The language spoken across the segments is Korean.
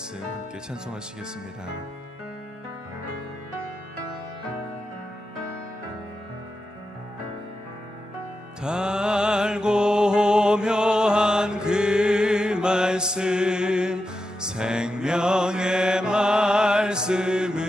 말씀 함께 찬송하시겠습니다. 달고 오묘한 그 말씀 생명의 말씀은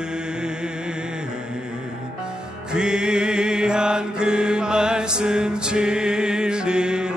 귀한 그 말씀 진리로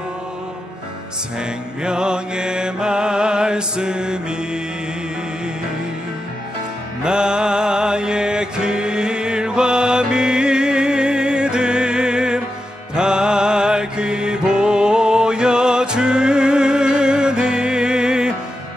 생명의 말씀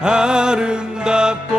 아름답고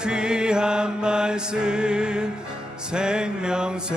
귀한 말씀 생명샘이로다.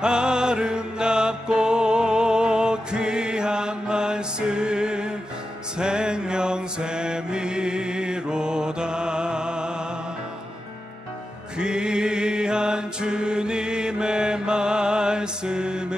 아름답고 귀한 말씀 생명샘이로다. 귀한 주님의 말씀은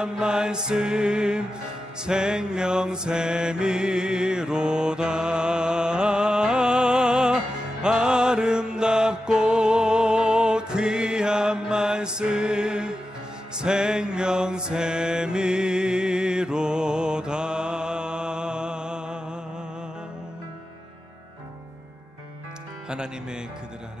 하나님의 그늘 아래.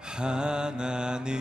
하나님의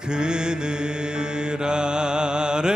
그늘 아래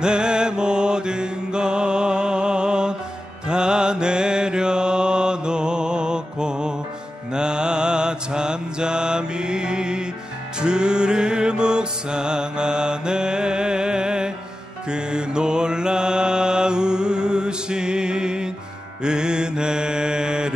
내 모든 것 다 내려놓고 나 잠잠히 주를 묵상하네. 그 놀라우신 은혜를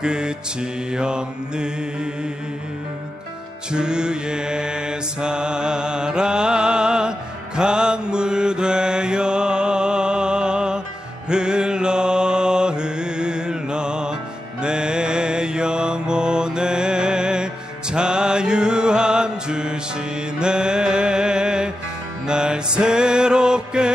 끝이 없는 주의 사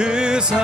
그 사랑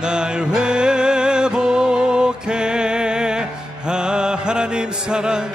날 회복해. 하, 하나님 사랑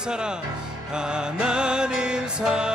사랑, 하나님 사랑,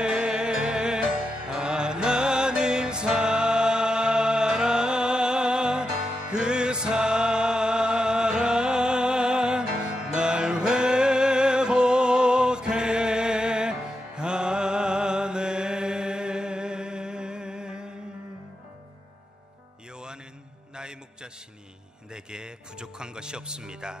것이 없습니다.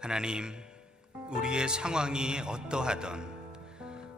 하나님, 우리의 상황이 어떠하던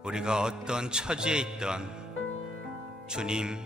우리가 어떤 처지에 있던 주님,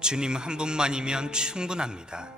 주님 한 분만이면 충분합니다.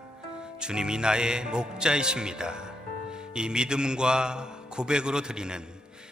주님이 나의 목자이십니다. 이 믿음과 고백으로 드리는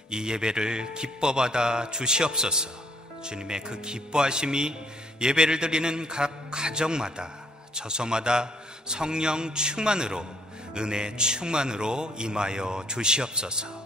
이 예배를 기뻐받아 주시옵소서. 주님의 그 기뻐하심이 예배를 드리는 각 가정마다 저소마다 성령 충만으로 은혜 충만으로 임하여 주시옵소서.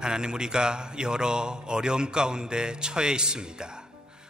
하나님 우리가 여러 어려움 가운데 처해 있습니다.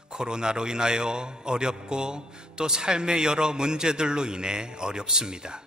코로나로 인하여 어렵고 또 삶의 여러 문제들로 인해 어렵습니다.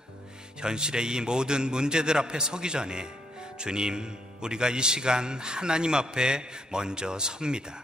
현실의 이 모든 문제들 앞에 서기 전에 주님, 우리가 이 시간 하나님 앞에 먼저 섭니다.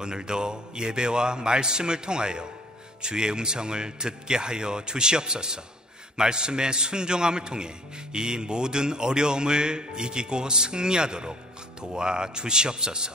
오늘도 예배와 말씀을 통하여 주의 음성을 듣게 하여 주시옵소서. 말씀의 순종함을 통해 이 모든 어려움을 이기고 승리하도록 도와 주시옵소서.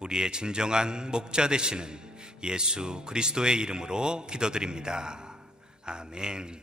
우리의 진정한 목자 되시는 예수 그리스도의 이름으로 기도드립니다. 아멘.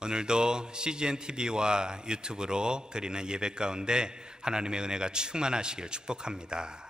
오늘도 CGN TV와 유튜브로 드리는 예배 가운데 하나님의 은혜가 충만하시길 축복합니다.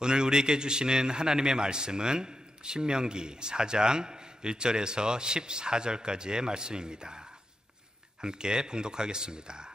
오늘 우리에게 주시는 하나님의 말씀은 신명기 4장 1절에서 14절까지의 말씀입니다. 함께 봉독하겠습니다.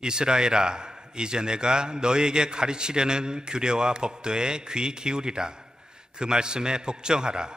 이스라엘아, 이제 내가 너에게 가르치려는 규례와 법도에 귀 기울이라. 그 말씀에 복종하라.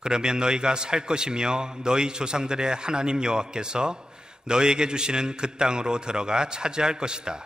그러면 너희가 살 것이며 너희 조상들의 하나님 여호와께서 너에게 주시는 그 땅으로 들어가 차지할 것이다.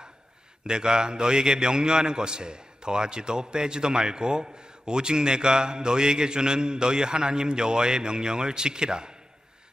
내가 너에게 명령하는 것에 더하지도 빼지도 말고 오직 내가 너에게 주는 너희 하나님 여호와의 명령을 지키라.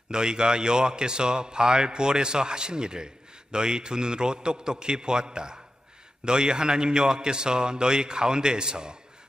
너희가 여호와께서 바알 부월에서 하신 일을 너희 두 눈으로 똑똑히 보았다. 너희 하나님 여호와께서 너희 가운데에서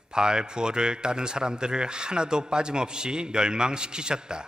바알 부월을 따른 사람들을 하나도 빠짐없이 멸망시키셨다.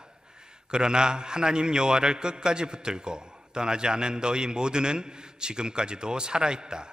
그러나 하나님 여호와를 끝까지 붙들고 떠나지 않은 너희 모두는 지금까지도 살아 있다.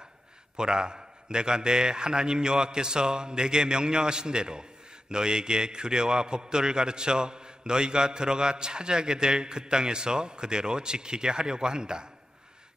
보라, 내가 내 하나님 여호와께서 내게 명령하신 대로 너에게 규례와 법도를 가르쳐 너희가 들어가 차지하게 될 그 땅에서 그대로 지키게 하려고 한다.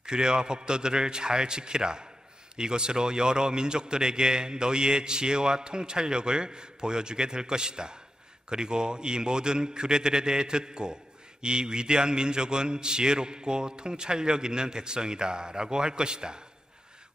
규례와 법도들을 잘 지키라. 이것으로 여러 민족들에게 너희의 지혜와 통찰력을 보여주게 될 것이다. 그리고 이 모든 규례들에 대해 듣고 이 위대한 민족은 지혜롭고 통찰력 있는 백성이다. 라고 할 것이다.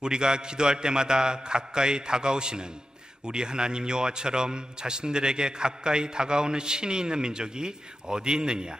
우리가 기도할 때마다 가까이 다가오시는 우리 하나님 여호와처럼 자신들에게 가까이 다가오는 신이 있는 민족이 어디 있느냐?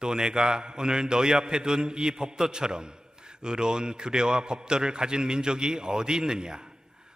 또 내가 오늘 너희 앞에 둔 이 법도처럼 의로운 규례와 법도를 가진 민족이 어디 있느냐?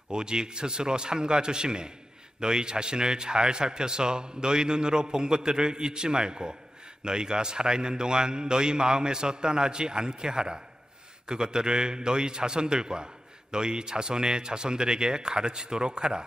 오직 스스로 삼가 조심해 너희 자신을 잘 살펴서 너희 눈으로 본 것들을 잊지 말고 너희가 살아있는 동안 너희 마음에서 떠나지 않게 하라. 그것들을 너희 자손들과 너희 자손의 자손들에게 가르치도록 하라.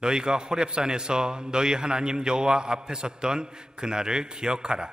너희가 호렙산에서 너희 하나님 여호와 앞에 섰던 그날을 기억하라.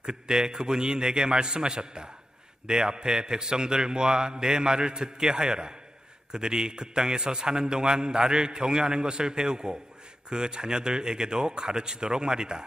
그때 그분이 내게 말씀하셨다. 내 앞에 백성들을 모아 내 말을 듣게 하여라. 그들이 그 땅에서 사는 동안 나를 경외하는 것을 배우고 그 자녀들에게도 가르치도록 말이다.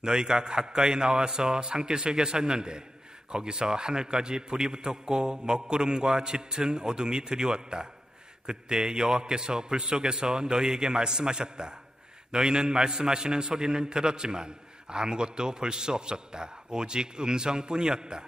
너희가 가까이 나와서 산기슭에 섰는데 거기서 하늘까지 불이 붙었고 먹구름과 짙은 어둠이 드리웠다. 그때 여호와께서 불 속에서 너희에게 말씀하셨다. 너희는 말씀하시는 소리는 들었지만 아무것도 볼 수 없었다. 오직 음성뿐이었다.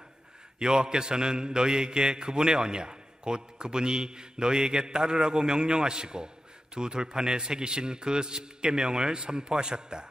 여호와께서는 너희에게 그분의 언약, 곧 그분이 너희에게 따르라고 명령하시고 두 돌판에 새기신 그 십계명을 선포하셨다.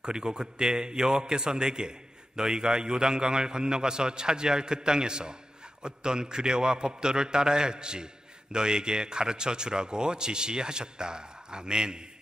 그리고 그때 여호와께서 내게 너희가 요단강을 건너가서 차지할 그 땅에서 어떤 규례와 법도를 따라야 할지 너에게 가르쳐 주라고 지시하셨다. 아멘.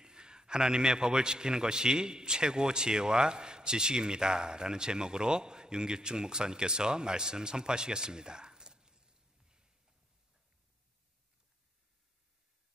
하나님의 법을 지키는 것이 최고 지혜와 지식입니다. 라는 제목으로 윤길중 목사님께서 말씀 선포하시겠습니다.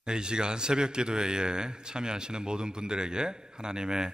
네, 이 시간 새벽 기도회에 참여하시는 모든 분들에게 하나님의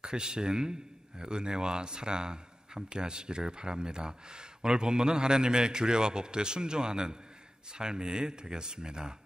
크신 은혜와 사랑 함께 하시기를 바랍니다. 오늘 본문은 하나님의 규례와 법도에 순종하는 삶이 되겠습니다.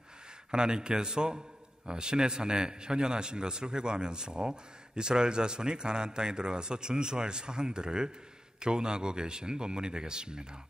하나님께서 어, 신의 산에 현현하신 것을 회고하면서 이스라엘 자손이 가나안 땅에 들어가서 준수할 사항들을 교훈하고 계신 본문이 되겠습니다.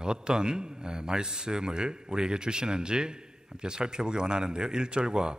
어떤 말씀을 우리에게 주시는지 함께 살펴보기 원하는데요. 1절과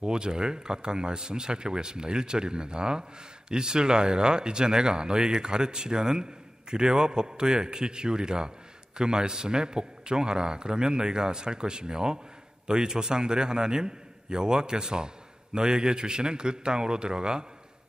5절 각각 말씀 살펴보겠습니다. 1절입니다. 이스라엘아 이제 내가 너에게 가르치려는 규례와 법도에 귀 기울이라 그 말씀에 복종하라 그러면 너희가 살 것이며 너희 조상들의 하나님 여호와께서 너에게 주시는 그 땅으로 들어가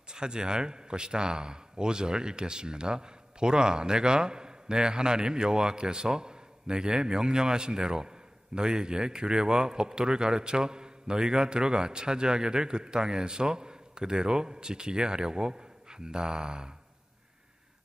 차지할 것이다. 5절 읽겠습니다. 보라 내가 내 하나님 여호와께서 내게 명령하신 대로 너희에게 규례와 법도를 가르쳐 너희가 들어가 차지하게 될 그 땅에서 그대로 지키게 하려고 한다.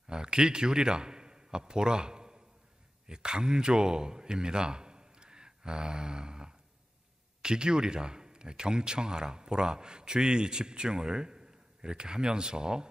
아, 귀 기울이라, 아, 보라, 강조입니다. 아, 귀 기울이라, 경청하라, 보라, 주의 집중을 이렇게 하면서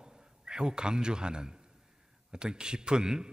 매우 강조하는 어떤 깊은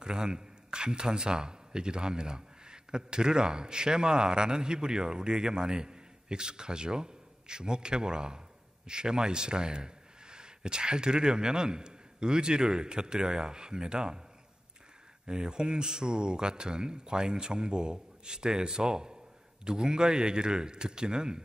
그러한 감탄사이기도 합니다. 그러니까 들으라, 쉐마라는 히브리어 우리에게 많이 익숙하죠. 주목해보라, 쉐마 이스라엘. 잘 들으려면은 의지를 곁들여야 합니다. 홍수 같은 과잉 정보 시대에서 누군가의 얘기를 듣기는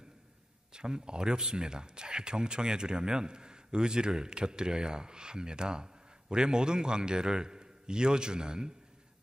참 어렵습니다. 잘 경청해 주려면 의지를 곁들여야 합니다. 우리의 모든 관계를 이어주는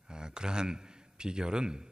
아, 그러한 비결은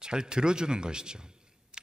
잘 들어주는 것이죠.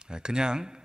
아, 그냥 아,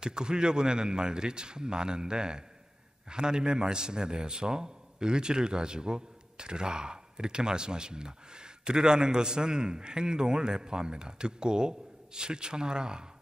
듣고 흘려보내는 말들이 참 많은데 하나님의 말씀에 대해서 의지를 가지고 들으라. 이렇게 말씀하십니다. 들으라는 것은 행동을 내포합니다. 듣고 실천하라.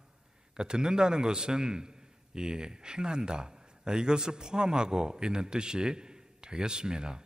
그러니까 듣는다는 것은 이 행한다. 이것을 포함하고 있는 뜻이 되겠습니다.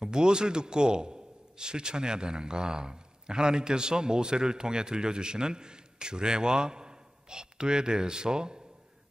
무엇을 듣고 실천해야 되는가? 하나님께서 모세를 통해 들려주시는 규례와 법도에 대해서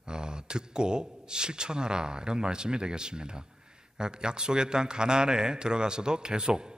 어, 듣고 실천하라 이런 말씀이 되겠습니다. 약속의 땅 가나안에 들어가서도 계속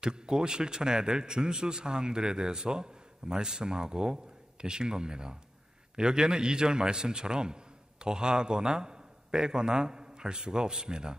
듣고 실천해야 될 준수 사항들에 대해서 말씀하고 계신 겁니다. 여기에는 2절 말씀처럼 더하거나 빼거나 할 수가 없습니다.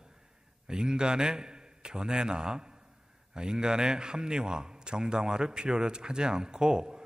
인간의 견해나 인간의 합리화, 정당화를 필요로 하지 않고 어,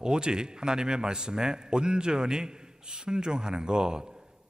오직 하나님의 말씀에 온전히 순종하는 것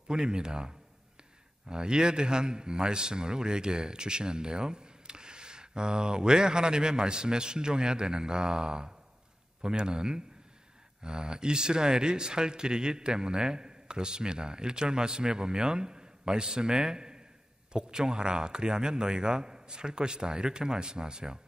뿐입니다. 아, 이에 대한 말씀을 우리에게 주시는데요. 어, 왜 하나님의 말씀에 순종해야 되는가 보면은 아, 이스라엘이 살 길이기 때문에 그렇습니다. 1절 말씀에 보면 말씀에 복종하라 그리하면 너희가 살 것이다 이렇게 말씀하세요.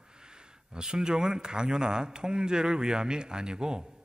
어, 순종은 강요나 통제를 위함이 아니고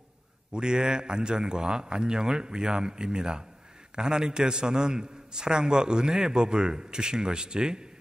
우리의 안전과 안녕을 위함입니다. 그러니까 하나님께서는 사랑과 은혜의 법을 주신 것이지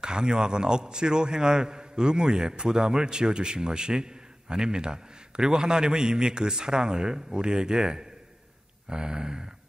강요하거나 억지로 행할 의무의 부담을 지어주신 것이 아닙니다. 그리고 하나님은 이미 그 사랑을 우리에게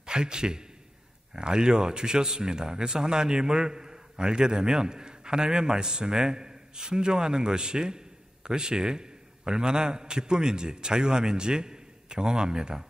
밝히 알려주셨습니다. 그래서 하나님을 알게 되면 하나님의 말씀에 순종하는 것이 그것이 얼마나 기쁨인지 자유함인지 경험합니다.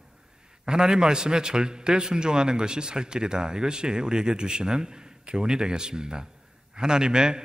하나님 말씀에 절대 순종하는 것이 살 길이다. 이것이 우리에게 주시는 교훈이 되겠습니다. 하나님의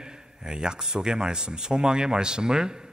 약속의 말씀, 소망의 말씀을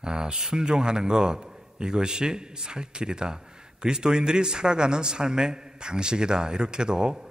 아, 순종하는 것, 이것이 살 길이다. 그리스도인들이 살아가는 삶의 방식이다. 이렇게도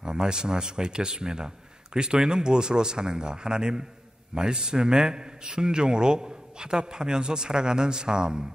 어, 말씀할 수가 있겠습니다. 그리스도인은 무엇으로 사는가? 하나님 말씀의 순종으로 화답하면서 살아가는 삶.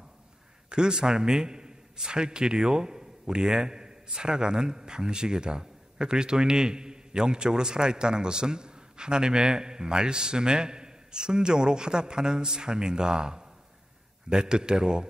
그 삶이 살 길이요, 우리의 살아가는 방식이다. 그리스도인이 영적으로 살아있다는 것은 하나님의 말씀에 순종으로 화답하는 삶인가? 내 뜻대로,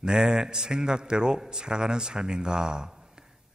내 생각대로 살아가는 삶인가?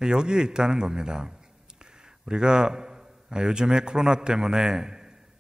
여기에 있다는 겁니다. 우리가 요즘에 코로나 때문에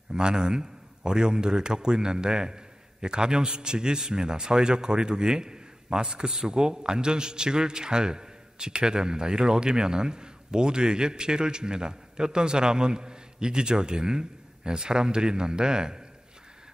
많은 어려움들을 겪고 있는데 감염 수칙이 있습니다. 사회적 거리두기, 마스크 쓰고 안전 수칙을 잘 지켜야 됩니다. 이를 어기면은 모두에게 피해를 줍니다. 어떤 사람은 이기적인 사람들이 있는데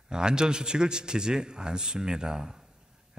안전 수칙을 지키지 않습니다.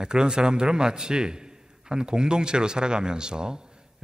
그런 사람들은 마치 한 공동체로 살아가면서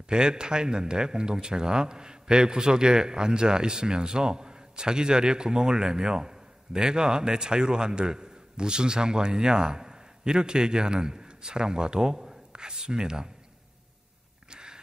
배에 타 있는데 공동체가 배 구석에 앉아 있으면서 자기 자리에 구멍을 내며 내가 내 자유로 한들 무슨 상관이냐 이렇게 얘기하는 사람과도 같습니다.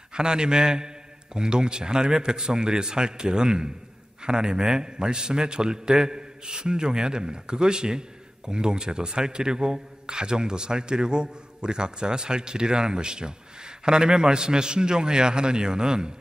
하나님의 공동체, 하나님의 백성들이 살 길은 하나님의 말씀에 절대 순종해야 됩니다. 그것이 공동체도 살 길이고 가정도 살 길이고 우리 각자가 살 길이라는 것이죠. 하나님의 말씀에 순종해야 하는 이유는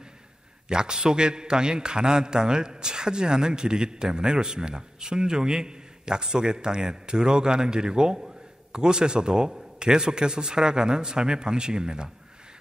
약속의 땅인 가나안 땅을 차지하는 길이기 때문에 그렇습니다. 순종이 약속의 땅에 들어가는 길이고 그곳에서도 계속해서 살아가는 삶의 방식입니다.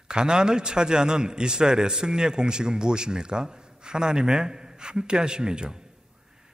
가나안을 차지하는 이스라엘의 승리의 공식은 무엇입니까? 하나님의 함께 하심이죠.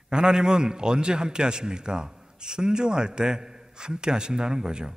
하나님은 언제 함께 하십니까? 순종할 때 함께 하신다는 거죠.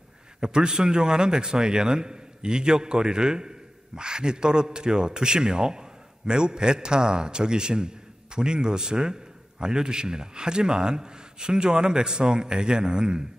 불순종하는 백성에게는 이격거리를 많이 떨어뜨려 두시며 매우 배타적이신 분인 것을 알려주십니다. 하지만 순종하는 백성에게는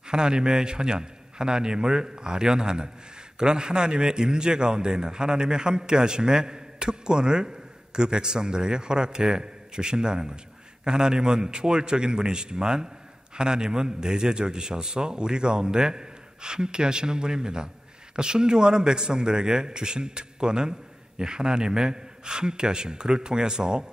하나님의 현현, 하나님을 아련하는 그런 하나님의 임재 가운데 있는 하나님의 함께 하심의 특권을 그 백성들에게 허락해 주신다는 거죠. 그러니까 하나님은 초월적인 분이시지만 하나님은 내재적이셔서 우리 가운데 함께 하시는 분입니다. 그러니까 순종하는 백성들에게 주신 특권은 이 하나님의 함께 하심, 그를 통해서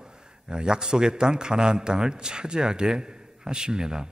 약속의 땅, 가나안 땅을 차지하게 하십니다.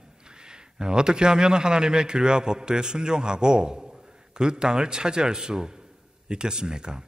어떻게 하면 하나님의 규례와 법도에 순종하고 그 땅을 차지할 수 있겠습니까?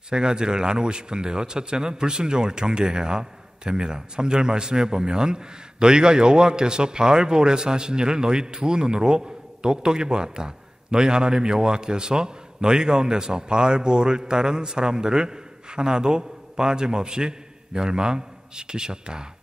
세 가지를 나누고 싶은데요. 첫째는 불순종을 경계해야 됩니다. 3절 말씀에 보면 너희가 여호와께서 바알볼에서 하신 일을 너희 두 눈으로 똑똑히 보았다. 너희 하나님 여호와께서 너희 가운데서 바알볼을 따른 사람들을 하나도 빠짐없이 멸망시키셨다.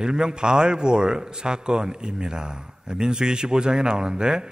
일명 바알볼 사건입니다. 민수기 25장에 나오는데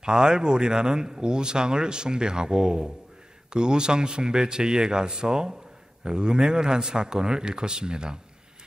바알볼이라는 우상을 숭배하고 그 우상 숭배 제의에 가서 음행을 한 사건을 일컫습니다.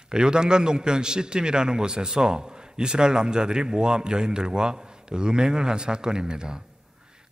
그러니까 요단강 동편 시팀이라는 곳에서 이스라엘 남자들이 모함 여인들과 음행을 한 사건입니다.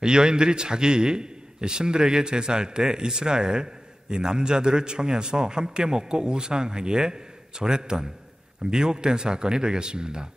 이 여인들이 자기 신들에게 제사할 때 이스라엘 이 남자들을 청해서 함께 먹고 우상하기에 절했던 미혹된 사건이 되겠습니다.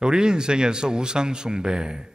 우리 인생에서 우상숭배,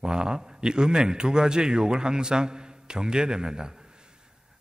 와 이 음행 두 가지의 유혹을 항상 경계해야 됩니다.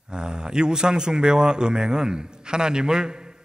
아, 이 우상숭배와 음행은 하나님을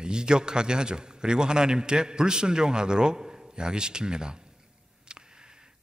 이격하게 하죠. 그리고 하나님께 불순종하도록 야기시킵니다.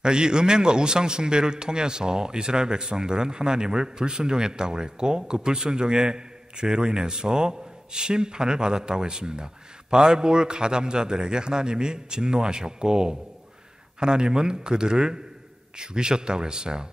그러니까 이 음행과 우상숭배를 통해서 이스라엘 백성들은 하나님을 불순종했다고 그랬고 그 불순종의 죄로 인해서 심판을 받았다고 했습니다. 바알볼 가담자들에게 하나님이 진노하셨고 하나님은 그들을 죽이셨다고 그랬어요.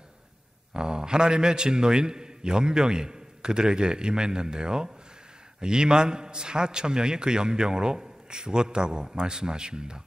어, 하나님의 진노인 연병이 그들에게 임했는데요. 2만 4천 명이 그 연병으로 죽었다고 말씀하십니다.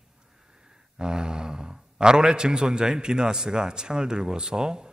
아, 아론의 증손자인 비나스가 창을 들고서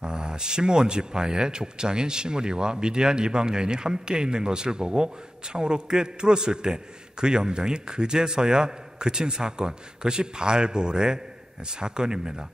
아, 시므온 지파의 족장인 시므리와 미디안 이방 여인이 함께 있는 것을 보고 창으로 꿰 뚫었을 때 그 연병이 그제서야 그친 사건, 그것이 바알볼의 사건입니다.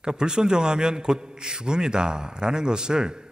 그러니까 불순종하면 곧 죽음이다라는 것을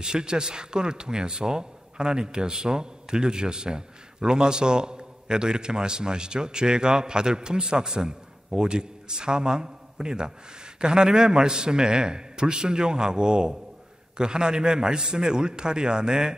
실제 사건을 통해서 하나님께서 들려주셨어요. 로마서에도 이렇게 말씀하시죠. 죄가 받을 품삯은 오직 사망뿐이다. 그러니까 하나님의 말씀에 불순종하고 그 하나님의 말씀의 울타리 안에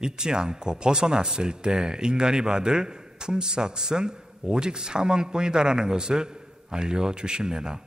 있지 않고 벗어났을 때 인간이 받을 품삯은 오직 사망뿐이다라는 것을 알려주십니다.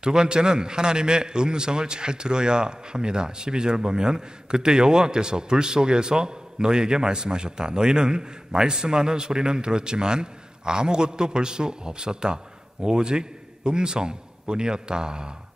두 번째는 하나님의 음성을 잘 들어야 합니다. 12절 보면 그때 여호와께서 불 속에서 너희에게 말씀하셨다. 너희는 말씀하는 소리는 들었지만 아무것도 볼 수 없었다. 오직 음성뿐이었다.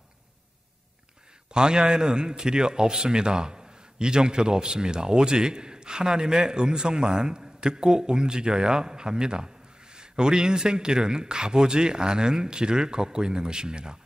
광야에는 길이 없습니다. 이정표도 없습니다. 오직 하나님의 음성만 듣고 움직여야 합니다. 우리 인생길은 가보지 않은 길을 걷고 있는 것입니다.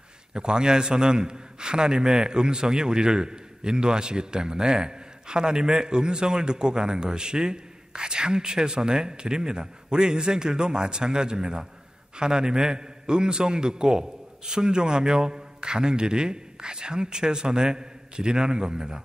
광야에서는 하나님의 음성이 우리를 인도하시기 때문에 하나님의 음성을 듣고 가는 것이 가장 최선의 길입니다. 우리의 인생길도 마찬가지입니다. 하나님의 음성 듣고 순종하며 가는 길이 가장 최선의 길이라는 겁니다.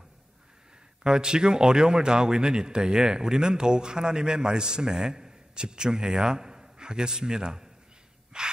그러니까 지금 어려움을 당하고 있는 이때에 우리는 더욱 하나님의 말씀에 집중해야 하겠습니다.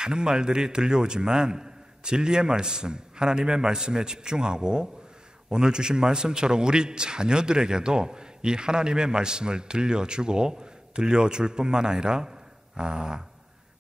많은 말들이 들려오지만 진리의 말씀, 하나님의 말씀에 집중하고 오늘 주신 말씀처럼 우리 자녀들에게도 이 하나님의 말씀을 들려주고 들려줄 뿐만 아니라 아,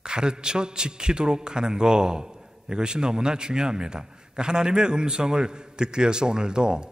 가르쳐 지키도록 하는 것 이것이 너무나 중요합니다. 그러니까 하나님의 음성을 듣기 위해서 오늘도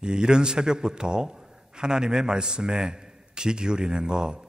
이 이른 새벽부터 하나님의 말씀에 귀 기울이는 것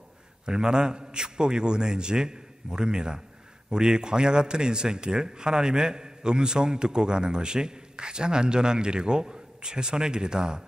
얼마나 축복이고 은혜인지 모릅니다. 우리 광야 같은 인생길 하나님의 음성 듣고 가는 것이 가장 안전한 길이고 최선의 길이다.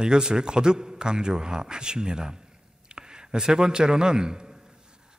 이것을 거듭 강조하십니다. 세 번째로는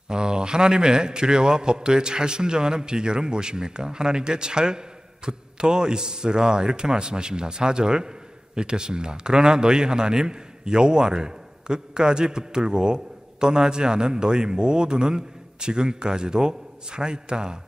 어, 하나님의 규례와 법도에 잘 순정하는 비결은 무엇입니까? 하나님께 잘 붙어 있으라 이렇게 말씀하십니다. 4절 읽겠습니다. 그러나 너희 하나님 여호와를 끝까지 붙들고 떠나지 않은 너희 모두는 지금까지도 살아있다.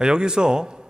여기서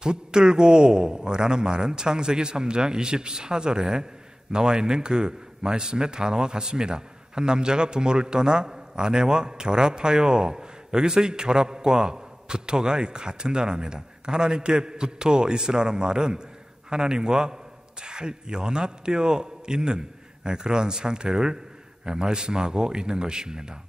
붙들고라는 말은 창세기 3장 24절에 나와 있는 그 말씀의 단어와 같습니다. 한 남자가 부모를 떠나 아내와 결합하여 여기서 이 결합과 붙어가 같은 단어입니다. 그러니까 하나님께 붙어 있으라는 말은 하나님과 잘 연합되어 있는 그런 상태를 말씀하고 있는 것입니다.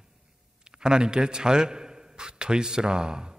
하나님께 잘 붙어 있으라.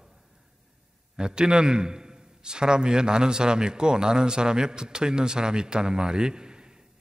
뛰는 사람 위에 나는 사람이 있고 나는 사람 위에 붙어 있는 사람이 있다는 말이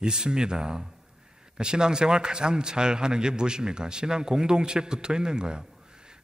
있습니다. 그러니까 신앙생활 가장 잘 하는 게 무엇입니까? 신앙 공동체에 붙어 있는 거예요.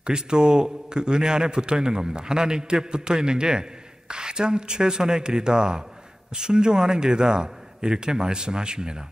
그리스도 그 은혜 안에 붙어 있는 겁니다. 하나님께 붙어 있는 게 가장 최선의 길이다. 순종하는 길이다. 이렇게 말씀하십니다.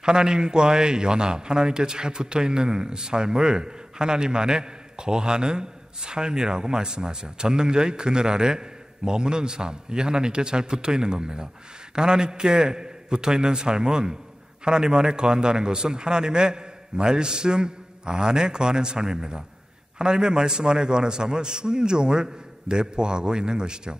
하나님과의 연합, 하나님께 잘 붙어 있는 삶을 하나님 안에 거하는 삶이라고 말씀하세요. 전능자의 그늘 아래 머무는 삶, 이게 하나님께 잘 붙어 있는 겁니다. 그러니까 하나님께 붙어 있는 삶은 하나님 안에 거한다는 것은 하나님의 말씀 안에 거하는 삶입니다. 하나님의 말씀 안에 거하는 삶은 순종을 내포하고 있는 것이죠.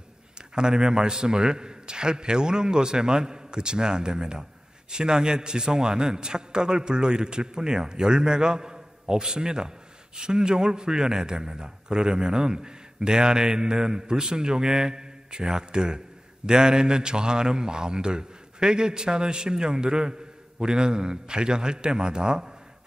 하나님의 말씀을 잘 배우는 것에만 그치면 안 됩니다. 신앙의 지성화는 착각을 불러일으킬 뿐이에요. 열매가 없습니다. 순종을 훈련해야 됩니다. 그러려면은 내 안에 있는 불순종의 죄악들, 내 안에 있는 저항하는 마음들, 회개치 않은 심령들을 우리는 발견할 때마다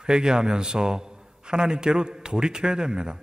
회개하면서 하나님께로 돌이켜야 됩니다.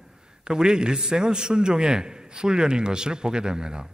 그러니까 우리의 일생은 순종의 훈련인 것을 보게 됩니다.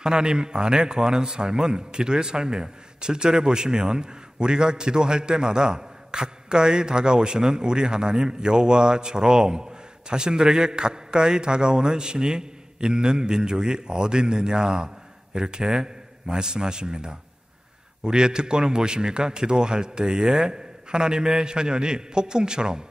하나님 안에 거하는 삶은 기도의 삶이에요. 7절에 보시면 우리가 기도할 때마다 가까이 다가오시는 우리 하나님 여호와처럼 자신들에게 가까이 다가오는 신이 있는 민족이 어디 있느냐 이렇게 말씀하십니다. 우리의 특권은 무엇입니까? 기도할 때에 하나님의 현현이 폭풍처럼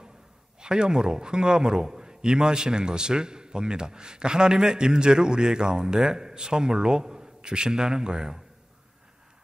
화염으로 흥함으로 임하시는 것을 봅니다. 그러니까 하나님의 임재를 우리의 가운데 선물로 주신다는 거예요.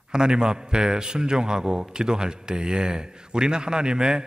하나님 앞에 순종하고 기도할 때에 우리는 하나님의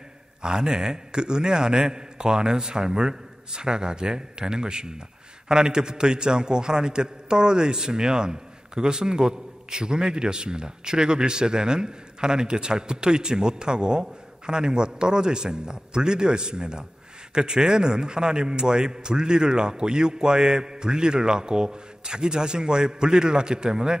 안에 그 은혜 안에 거하는 삶을 살아가게 되는 것입니다. 하나님께 붙어 있지 않고 하나님께 떨어져 있으면 그것은 곧 죽음의 길이었습니다. 출애굽 1세대는 하나님께 잘 붙어 있지 못하고 하나님과 떨어져 있습니다. 분리되어 있습니다. 그러니까 죄는 하나님과의 분리를 낳고 이웃과의 분리를 낳고 자기 자신과의 분리를 낳기 때문에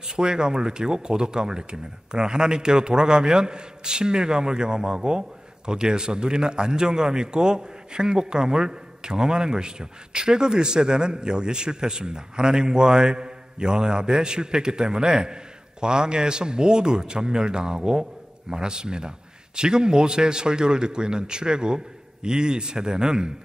소외감을 느끼고 고독감을 느낍니다. 그러나 하나님께로 돌아가면 친밀감을 경험하고 거기에서 누리는 안정감이 있고 행복감을 경험하는 것이죠. 출애굽 1세대는 여기에 실패했습니다. 하나님과의 연합에 실패했기 때문에 광야에서 모두 전멸당하고 말았습니다. 지금 모세의 설교를 듣고 있는 출애굽 2세대는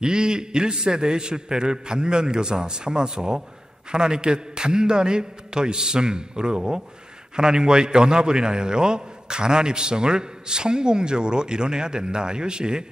이 1세대의 실패를 반면교사 삼아서 하나님께 단단히 붙어 있음으로 하나님과의 연합을 인하여 가난 입성을 성공적으로 이뤄내야 된다. 이것이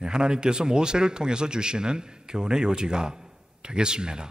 하나님께서 모세를 통해서 주시는 교훈의 요지가 되겠습니다.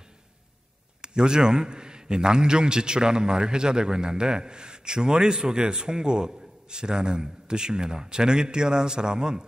요즘 낭중지추라는 말이 회자되고 있는데 주머니 속에 송곳이라는 뜻입니다. 재능이 뛰어난 사람은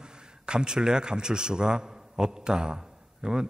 감출래야 감출 수가 없다.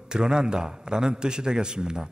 드러난다라는 뜻이 되겠습니다.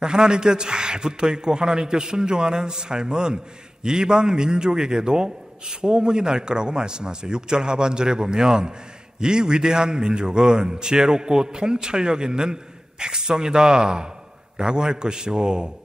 하나님께 잘 붙어 있고 하나님께 순종하는 삶은 이방 민족에게도 소문이 날 거라고 말씀하세요. 6절 하반절에 보면 이 위대한 민족은 지혜롭고 통찰력 있는 백성이다 라고 할 것이요.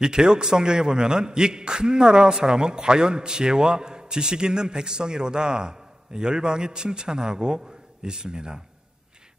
이 개혁 성경에 보면은 이 큰 나라 사람은 과연 지혜와 지식이 있는 백성이로다. 열방이 칭찬하고 있습니다.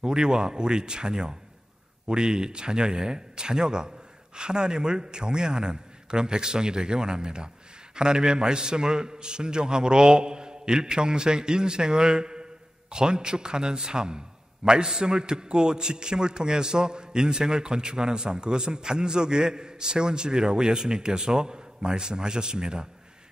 우리와 우리 자녀, 우리 자녀의 자녀가 하나님을 경외하는 그런 백성이 되길 원합니다. 하나님의 말씀을 순종함으로 일평생 인생을 건축하는 삶, 말씀을 듣고 지킴을 통해서 인생을 건축하는 삶, 그것은 반석 위에 세운 집이라고 예수님께서 말씀하셨습니다.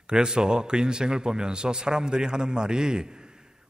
그래서 그 인생을 보면서 사람들이 하는 말이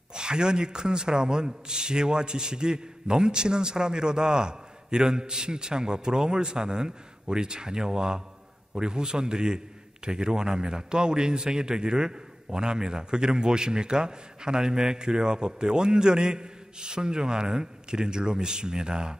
과연 이 큰 사람은 지혜와 지식이 넘치는 사람이로다. 이런 칭찬과 부러움을 사는 우리 자녀와 우리 후손들이 되기를 원합니다. 또한 우리 인생이 되기를 원합니다. 그 길은 무엇입니까? 하나님의 규례와 법도에 온전히 순종하는 길인 줄로 믿습니다.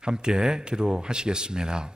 함께 기도하시겠습니다.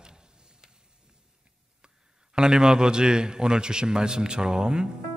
하나님 아버지, 오늘 주신 말씀처럼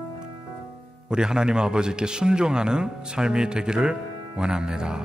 우리 하나님 아버지께 순종하는 삶이 되기를 원합니다.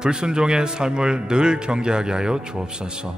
불순종의 삶을 늘 경계하게 하여 주옵소서.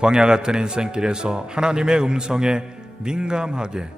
광야 같은 인생길에서 하나님의 음성에 민감하게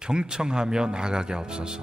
경청하며 나가게 하옵소서.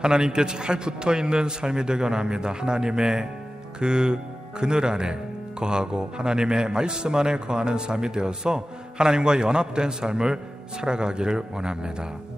하나님께 잘 붙어 있는 삶이 되게 원합니다. 하나님의 그 그늘 아래 거하고 하나님의 말씀 안에 거하는 삶이 되어서 하나님과 연합된 삶을 살아가기를 원합니다.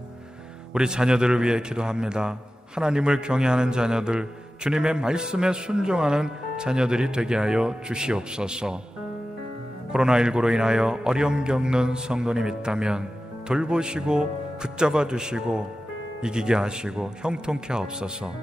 우리 자녀들을 위해 기도합니다. 하나님을 경외하는 자녀들, 주님의 말씀에 순종하는 자녀들이 되게 하여 주시옵소서. 코로나19로 인하여 어려움 겪는 성도님 있다면 돌보시고 붙잡아 주시고 이기게 하시고 형통케 하옵소서.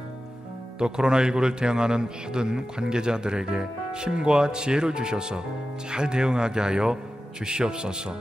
또 코로나19를 대응하는 모든 관계자들에게 힘과 지혜를 주셔서 잘 대응하게 하여 주시옵소서.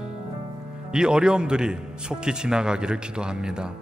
이 어려움들이 속히 지나가기를 기도합니다.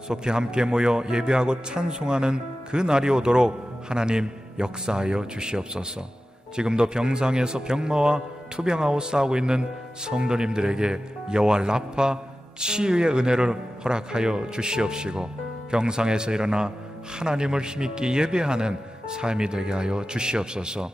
속히 함께 모여 예배하고 찬송하는 그 날이 오도록 하나님 역사하여 주시옵소서. 지금도 병상에서 병마와 투병하고 싸우고 있는 성도님들에게 여호와 라파 치유의 은혜를 허락하여 주시옵시고 병상에서 일어나 하나님을 힘있게 예배하는 삶이 되게 하여 주시옵소서.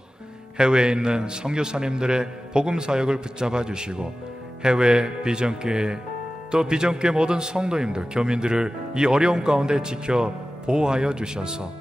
해외에 있는 선교사님들의 복음 사역을 붙잡아 주시고 해외 비전교회 또 비전교회 모든 성도님들 교민들을 이 어려움 가운데 지켜 보호하여 주셔서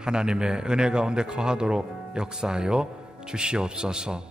하나님의 은혜 가운데 거하도록 역사하여 주시옵소서.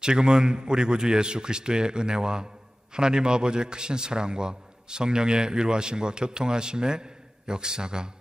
지금은 우리 구주 예수 그리스도의 은혜와 하나님 아버지의 크신 사랑과 성령의 위로하심과 교통하심의 역사가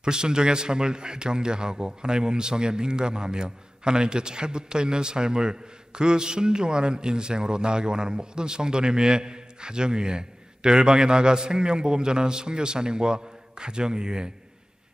불순종의 삶을 경계하고 하나님 음성에 민감하며 하나님께 잘 붙어 있는 삶을 그 순종하는 인생으로 나아가기 원하는 모든 성도님 위에 가정 위에 또 열방에 나가 생명 복음 전하는 선교사님과 가정 위에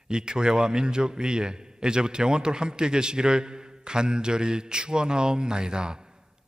이 교회와 민족 위에 이제부터 영원토록 함께 계시기를 간절히 축원하옵나이다.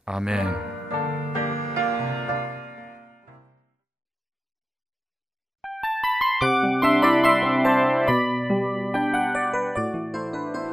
아멘.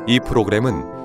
이 프로그램은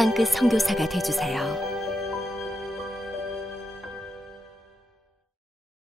땅끝 선교사가 되주세요